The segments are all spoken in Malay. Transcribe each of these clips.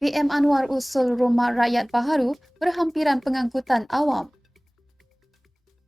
PM Anwar usul rumah rakyat baharu berhampiran pengangkutan awam.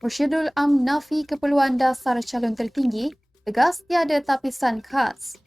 Mursyidul Am nafi keperluan dasar calon tertinggi, tegas tiada tapisan khas.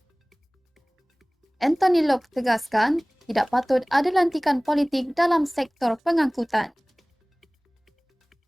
Anthony Locke tegaskan tidak patut ada lantikan politik dalam sektor pengangkutan.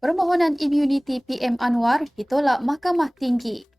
Permohonan immuniti PM Anwar ditolak Mahkamah Tinggi.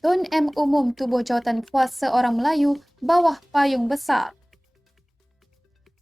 Tun M Umum Tubuh Jawatan Kuasa Orang Melayu bawah payung besar.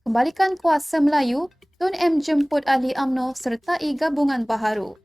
Kembalikan Kuasa Melayu, Tun M jemput ahli AMNO sertai gabungan baharu.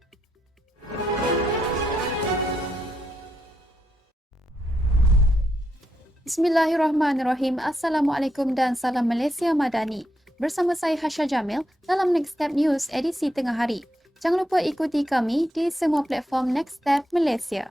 Bismillahirrahmanirrahim. Assalamualaikum dan salam Malaysia Madani. Bersama saya Hasha Jamil dalam Next Step News edisi tengah hari. Jangan lupa ikuti kami di semua platform Next Step Malaysia.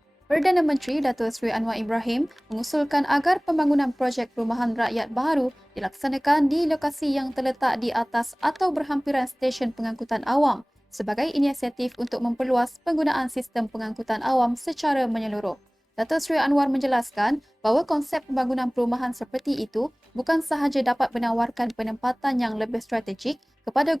Perdana Menteri Datuk Seri Anwar Ibrahim mengusulkan agar pembangunan projek perumahan rakyat baru dilaksanakan di lokasi yang terletak di atas atau berhampiran stesen pengangkutan awam sebagai inisiatif untuk memperluas penggunaan sistem pengangkutan awam secara menyeluruh. Datuk Seri Anwar menjelaskan bahawa konsep pembangunan perumahan seperti itu bukan sahaja dapat menawarkan penempatan yang lebih strategik kepada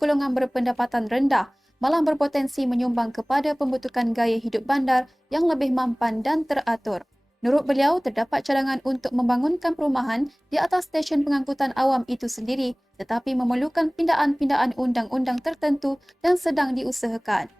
golongan berpendapatan rendah malah berpotensi menyumbang kepada pembentukan gaya hidup bandar yang lebih mampan dan teratur. Menurut beliau, terdapat cadangan untuk membangunkan perumahan di atas stesen pengangkutan awam itu sendiri tetapi memerlukan pindaan-pindaan undang-undang tertentu dan sedang diusahakan.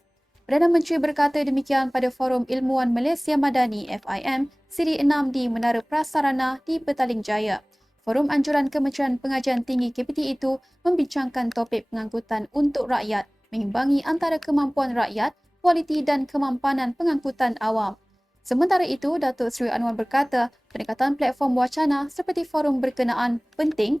Perdana Menteri berkata demikian pada Forum Ilmuwan Malaysia Madani FIM Siri 6 di Menara Prasarana di Petaling Jaya. Forum Anjuran Kementerian Pengajian Tinggi KPT itu membincangkan topik pengangkutan untuk rakyat mengimbangi antara kemampuan rakyat, kualiti dan kemampanan pengangkutan awam. Sementara itu, Datuk Seri Anwar berkata, pendekatan platform wacana seperti forum berkenaan penting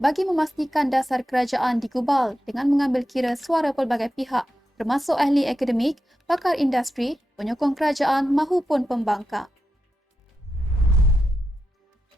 bagi memastikan dasar kerajaan digubal dengan mengambil kira suara pelbagai pihak termasuk ahli akademik, pakar industri, penyokong kerajaan mahupun pembangkang.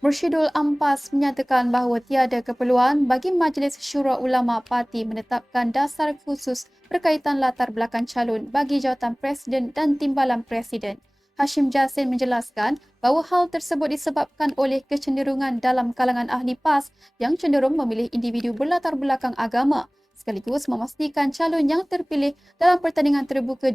Mursyidul Ampas menyatakan bahawa tiada keperluan bagi Majlis Syura Ulama Parti menetapkan dasar khusus berkaitan latar belakang calon bagi jawatan Presiden dan Timbalan Presiden. Hashim Jasin menjelaskan bahawa hal tersebut disebabkan oleh kecenderungan dalam kalangan ahli PAS yang cenderung memilih individu berlatar belakang agama sekaligus memastikan calon yang terpilih dalam pertandingan terbuka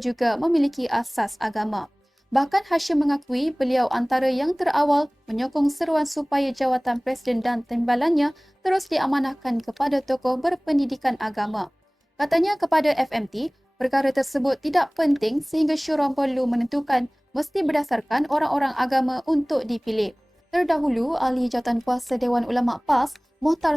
juga memiliki asas agama. Bahkan Hashim mengakui beliau antara yang terawal menyokong seruan supaya jawatan presiden dan timbalannya terus diamanahkan kepada tokoh berpendidikan agama. Katanya kepada FMT, perkara tersebut tidak penting sehingga syura perlu menentukan mesti berdasarkan orang-orang agama untuk dipilih. Terdahulu, ahli jawatan kuasa Dewan Ulama PAS, Mohtar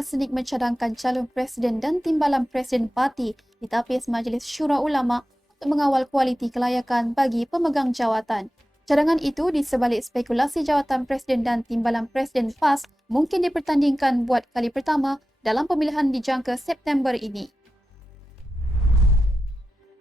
Sedik mencadangkan calon presiden dan timbalan presiden parti di tapis Majlis Syura Ulama untuk mengawal kualiti kelayakan bagi pemegang jawatan. Cadangan itu di sebalik spekulasi jawatan Presiden dan Timbalan Presiden PAS mungkin dipertandingkan buat kali pertama dalam pemilihan dijangka September ini.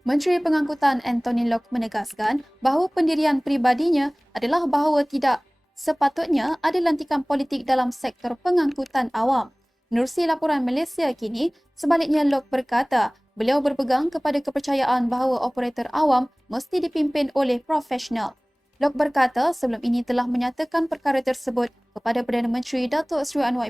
Menteri Pengangkutan Anthony Locke menegaskan bahawa pendirian pribadinya adalah bahawa tidak sepatutnya ada lantikan politik dalam sektor pengangkutan awam. Menerusi laporan Malaysia kini, sebaliknya Locke berkata beliau berpegang kepada kepercayaan bahawa operator awam mesti dipimpin oleh profesional. Lok berkata sebelum ini telah menyatakan perkara tersebut kepada Perdana Menteri Datuk Seri Anwar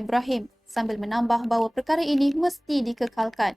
Ibrahim sambil menambah bahawa perkara ini mesti dikekalkan.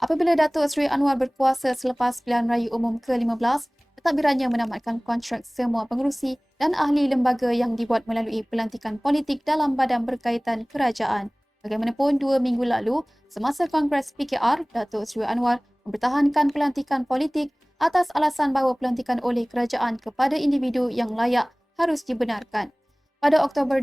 Apabila Datuk Seri Anwar berkuasa selepas pilihan raya umum ke-15, pentadbirannya menamatkan kontrak semua pengurusi dan ahli lembaga yang dibuat melalui pelantikan politik dalam badan berkaitan kerajaan. Bagaimanapun dua minggu lalu, semasa Kongres PKR, Datuk Seri Anwar mempertahankan pelantikan politik atas alasan bahawa pelantikan oleh kerajaan kepada individu yang layak harus dibenarkan. Pada Oktober,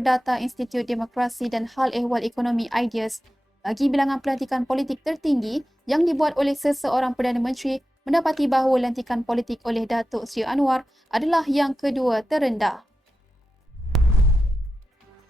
data Institut Demokrasi dan Hal Ehwal Ekonomi Ideas bagi bilangan pelantikan politik tertinggi yang dibuat oleh seseorang Perdana Menteri mendapati bahawa lantikan politik oleh Datuk Seri Anwar adalah yang kedua terendah.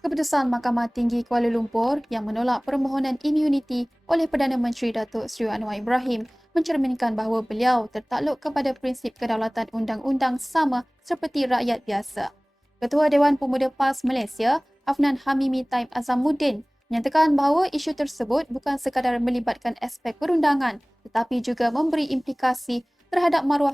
Keputusan Mahkamah Tinggi Kuala Lumpur yang menolak permohonan immuniti oleh Perdana Menteri Datuk Seri Anwar Ibrahim mencerminkan bahawa beliau tertakluk kepada prinsip kedaulatan undang-undang sama seperti rakyat biasa. Ketua Dewan Pemuda PAS Malaysia, Afnan Hamimi Taib Azamuddin, menyatakan bahawa isu tersebut bukan sekadar melibatkan aspek perundangan tetapi juga memberi implikasi terhadap maruah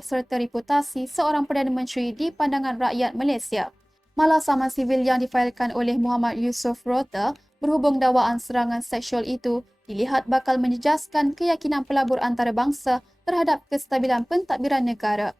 serta reputasi seorang Perdana Menteri di pandangan rakyat Malaysia. Malah saman sivil yang difailkan oleh Muhammad Yusof Rota berhubung dakwaan serangan seksual itu dilihat bakal menjejaskan keyakinan pelabur antarabangsa terhadap kestabilan pentadbiran negara.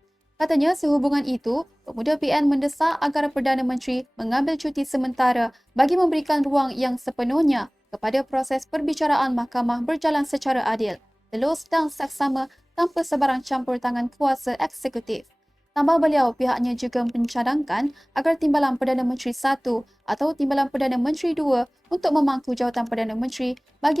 Katanya sehubungan itu, pemuda PN mendesak agar Perdana Menteri mengambil cuti sementara bagi memberikan ruang yang sepenuhnya kepada proses perbicaraan mahkamah berjalan secara adil, telus dan saksama tanpa sebarang campur tangan kuasa eksekutif. Tambah beliau, pihaknya juga mencadangkan agar Timbalan Perdana Menteri satu atau Timbalan Perdana Menteri dua untuk memangku jawatan Perdana Menteri bagi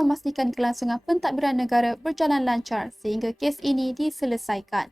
memastikan kelangsungan pentadbiran negara berjalan lancar sehingga kes ini diselesaikan.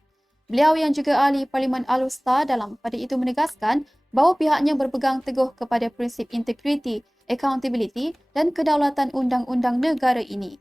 Beliau yang juga ahli Parlimen Al-Usta dalam pada itu menegaskan bahawa pihaknya berpegang teguh kepada prinsip integriti, accountability dan kedaulatan undang-undang negara ini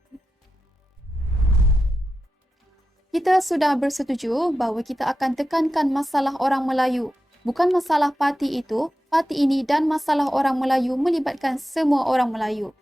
kita sudah bersetuju bahawa kita akan tekankan masalah orang Melayu. Bukan masalah parti itu, parti ini dan masalah orang Melayu melibatkan semua orang Melayu.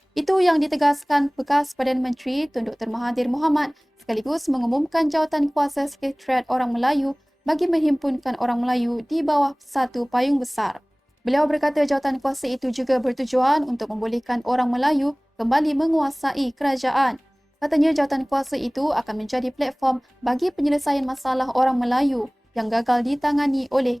Itu yang ditegaskan bekas Perdana Menteri Tun Dr. Mahathir Mohamad sekaligus mengumumkan jawatan kuasa Sekretariat Orang Melayu bagi menghimpunkan orang Melayu di bawah satu payung besar. Beliau berkata jawatan kuasa itu juga bertujuan untuk membolehkan orang Melayu kembali menguasai kerajaan. Katanya jawatan kuasa itu akan menjadi platform bagi penyelesaian masalah orang Melayu yang gagal ditangani oleh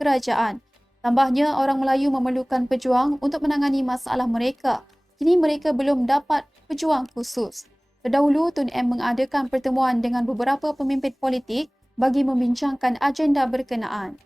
kerajaan. Tambahnya, orang Melayu memerlukan pejuang untuk menangani masalah mereka. Kini mereka belum dapat pejuang khusus. Terdahulu, Tun M mengadakan pertemuan dengan beberapa pemimpin politik bagi membincangkan agenda berkenaan.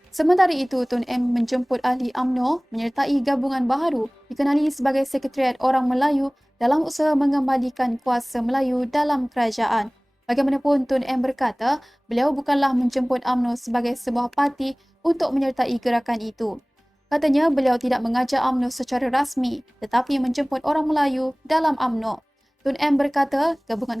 Sementara itu, Tun M menjemput ahli AMNO menyertai gabungan baharu dikenali sebagai Sekretariat Orang Melayu dalam usaha mengembalikan kuasa Melayu dalam kerajaan. Bagaimanapun Tun M berkata, beliau bukanlah menjemput UMNO sebagai sebuah parti untuk menyertai gerakan itu. Katanya beliau tidak mengajak UMNO secara rasmi tetapi menjemput orang Melayu dalam UMNO. Tun M berkata, gabungan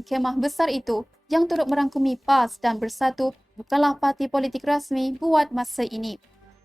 kemah besar itu yang turut merangkumi PAS dan Bersatu bukanlah parti politik rasmi buat masa ini.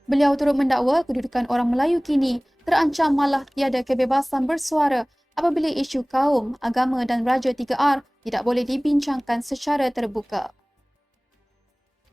Beliau turut mendakwa kedudukan orang Melayu kini terancam malah tiada kebebasan bersuara apabila isu kaum, agama dan Raja 3R tidak boleh dibincangkan secara terbuka.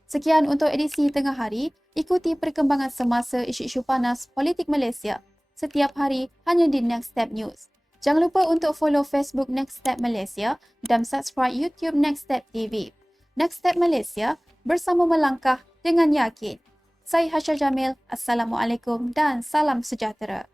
Sekian untuk edisi tengah hari. Ikuti perkembangan semasa isu-isu panas politik Malaysia setiap hari hanya di Next Step News. Jangan lupa untuk follow Facebook Next Step Malaysia dan subscribe YouTube Next Step TV. Next Step Malaysia bersama melangkah dengan yakin. Saya Hasha Jamil. Assalamualaikum dan salam sejahtera.